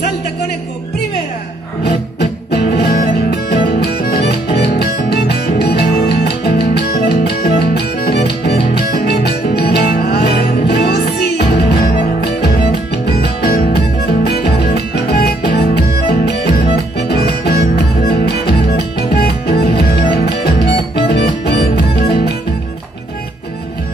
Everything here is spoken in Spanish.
Salta conejo,